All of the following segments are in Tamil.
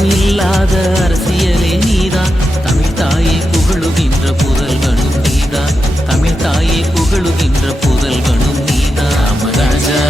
இல்லாத அரசியலே நீதான். தமிழ் தாயை புகழுகின்ற புதல்வனும் நீதான். தமிழ் தாயை புகழுகின்ற புதல்வனும் நீதான். காமராஜா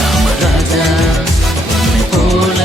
காமராஜா போல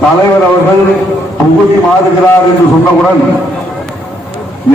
தலைவர் அவர்கள் தொகுதி மாறுகிறார் என்று சொன்னவுடன்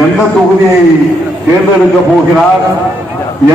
எந்த தொகுதியை தேர்ந்தெடுக்க போகிறார்.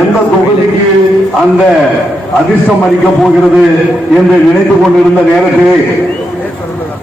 எந்த தொகுதிக்கு அந்த அதிர்ஷ்டம் அளிக்கப் போகிறது என்று நினைத்துக் கொண்டிருந்த நேரத்திலே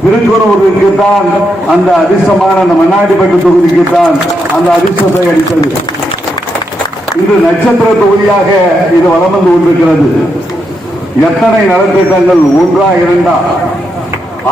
திருக்குறளுக்கு தான் அந்த அதிர்ஷ்டமான அந்த மன்னாடிப்பட்டு தொகுதிக்கு தான் அந்த அதிர்ஷ்டத்தை அளித்தது. இன்று நட்சத்திர தொகுதியாக இது வளம் வந்து கொண்டிருக்கிறது. எத்தனை நலத்திட்டங்கள்? ஒன்றா இரண்டா?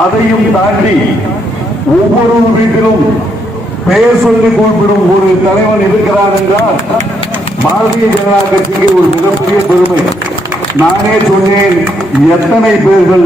அதையும் தாண்டி ஒவ்வொரு வீட்டிலும் பெயர் சொல்லி கூப்பிடும் ஒரு தலைவன் இருக்கிறான் என்றால் பாரதிய ஜனதா கட்சிக்கு ஒரு மிகப்பெரிய பெருமை. நானே சொன்னேன் எத்தனை பேர்கள்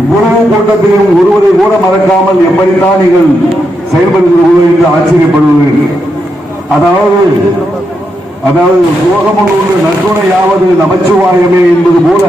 இவ்வளவு கூட்டத்திலும் ஒருவரை கூட மறக்காமல் எப்படித்தான் நீங்கள் செயல்படுகிறீர்கள் என்று ஆச்சரியப்படுவீர்கள் அதாவது அதாவது சோகமும் ஒன்று நற்றுணையாவது நமச்சிவாயமே என்பது போல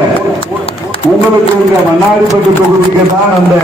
உங்களுக்கு இந்த மன்னாடிப்பட்டு தொகுதிக்கு தான் அந்த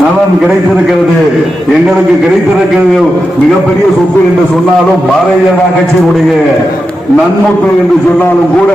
நலன் கிடைத்திருக்கிறது. எங்களுக்கு கிடைத்திருக்கிறது மிகப்பெரிய சொத்து என்று சொன்னாலும் பாரதிய ஜனதா கட்சியினுடைய நன்முட்டு என்று சொன்னாலும் கூட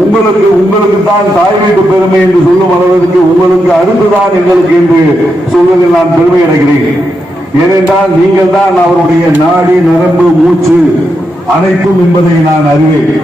உங்களுக்கு உங்களுக்கு தான் தாய் வீட்டு பெருமை என்று சொல்லும் அளவிற்கு உங்களுக்கு அருந்துதான் எங்களுக்கு என்று சொல்வதில் நான் பெருமை அடைகிறேன். ஏனென்றால் நீங்கள் தான் அவருடைய நாடி நரம்பு மூச்சு அனைத்தும் என்பதை நான் அறிவேன்.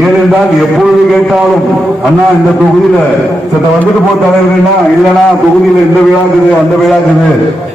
ஏனென்றால் எப்பொழுது கேட்டாலும் அண்ணா இந்த தொகுதியில சத்த வந்துட்டு போ தலைவர்கள்னா இல்லனா தொகுதியில இந்த விழாக்குது அந்த விழாக்குது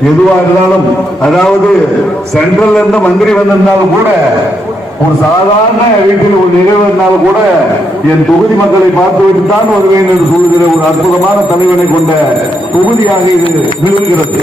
எதுவா இருந்தாலும் அதாவது சென்ட்ரல்ல இருந்து மந்திரி வந்திருந்தாலும் கூட ஒரு சாதாரண வீட்டில் ஒரு நிகழ்வு இருந்தாலும் கூட என் தொகுதி மக்களை பார்த்துவிட்டு தான் வருவேன் என்று சொல்லுகிற ஒரு அற்புதமான தலைவனை கொண்ட தொகுதியாக இது விழுகிறது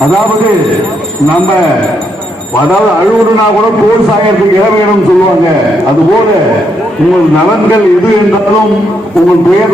அதாவது நம்ம அதாவது அழுவுனா கூட தோல் சாயத்துக்கு இடம் சொல்லுவாங்க. அதுபோல உங்கள் நலன்கள் எது என்றாலும் உங்கள் பெயர்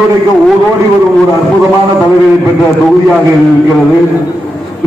ஓடோடி வரும் ஒரு அற்புதமான தலைவரை பெற்ற தொகுதியாக இருக்கிறது.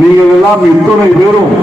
நீங்கள் எல்லாம் இத்துணை பேரும்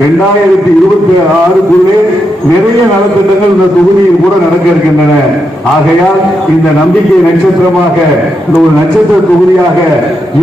இரண்டாயிரத்தி இருபத்தி ஆறுக்குள்ளே நிறைய நலத்திட்டங்கள் இந்த தொகுதியில் கூட நடக்க இருக்கின்றன. ஆகையால் இந்த நம்பிக்கை நட்சத்திரமாக இந்த ஒரு நட்சத்திர தொகுதியாக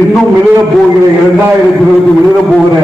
இன்னும் மிளிர போகிற இரண்டாயிரத்தி இருபத்தி மிளிர போகிற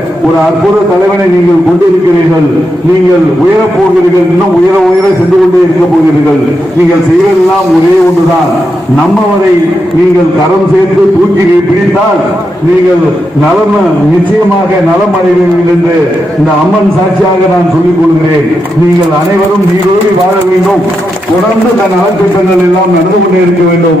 ஒரு அற்புத தலைவனை நீங்கள் கொண்டிருக்கிறீர்கள். நீங்கள் உயரப் போகிறீர்கள் இன்னும் உயர உயர சென்று கொண்டே இருக்க போகிறீர்கள். நீங்கள் செய்வதெல்லாம் ஒரே ஒன்றுதான். நம்மவரை நீங்கள் கரம் சேர்த்து தூக்கி பிடித்தால் நீங்கள் நலம் நிச்சயமாக நலம் அடைவீர்கள் என்று இந்த அம்மன் சாட்சியாக நான் சொல்லிக் கொள்கிறேன். நீங்கள் அனைவரும் நீரோடி வாழ வேண்டும். தொடர்ந்து இந்த நலத்திட்டங்கள் எல்லாம் நடந்து கொண்டே இருக்க வேண்டும்.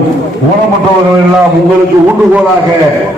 ஊனமற்றவர்கள் எல்லாம் உங்களுக்கு ஊண்டுகோலாக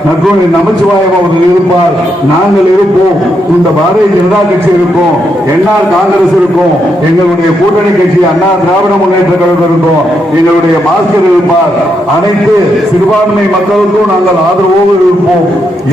நட்பு நமச்சிவாயம் அவர்கள் இருப்பார். நாங்கள் இருப்போம். இந்த பாரதிய ஜனதா கட்சி இருக்கும். என்ஆர் காங்கிரஸ் இருக்கும். எங்களுடைய கூட்டணி கட்சி அண்ணா திராவிட முன்னேற்ற கழகம் இருக்கும். எங்களுடைய பாஸ்கர் இருப்பார். அனைத்து சிறுபான்மை மக்களுக்கும் நாங்கள் ஆதரவோடு இருப்போம்.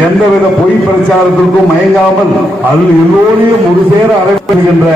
எந்தவித பொய் பிரச்சாரத்திற்கும் மயங்காமல் அது எல்லோரையும் ஒரு சேர அழைப்பிடுகின்ற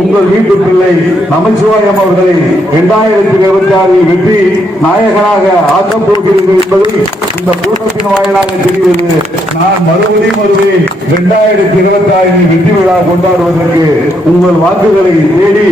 உங்கள் வீட்டு பிள்ளை நமச்சிவாயம் அவர்களை இரண்டாயிரத்தி இருபத்தி ஆறில் வெற்றி நாயகனாக ஆக்கப்போகிறது என்பதை இந்த கூட்டத்தின் வாயிலாக தெரிவது நான் மறுபடியும் வருவேன் இரண்டாயிரத்தி இருபத்தி ஆறில் வெற்றி விழா கொண்டாடுவதற்கு உங்கள் வாக்குகளை தேடி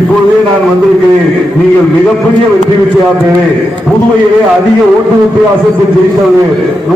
இப்போதே நான் வந்திருக்கிறேன். நீங்கள் மிகப்பெரிய வெற்றி வித்தியாசமே புதுவையிலே அதிக ஓட்டு வித்தியாசத்தில் ஜெயித்தது.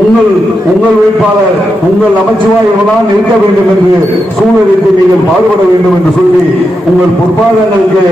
உங்கள் உங்கள் வேட்பாளர் உங்கள் அமைச்சுவாய் இவனால் இருக்க வேண்டும் என்று சூழலுக்கு நீங்கள் பாடுபட வேண்டும் என்று சொல்லி உங்கள் பொற்பாதங்களுக்கு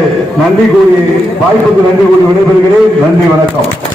நன்றி கூறி வாய்ப்புக்கு நன்றி கூறி விடைபெறுகிறேன். நன்றி வணக்கம்.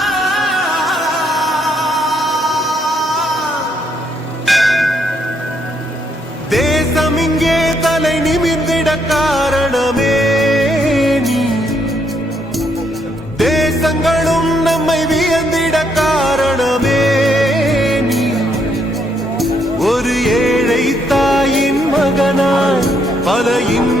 我的影。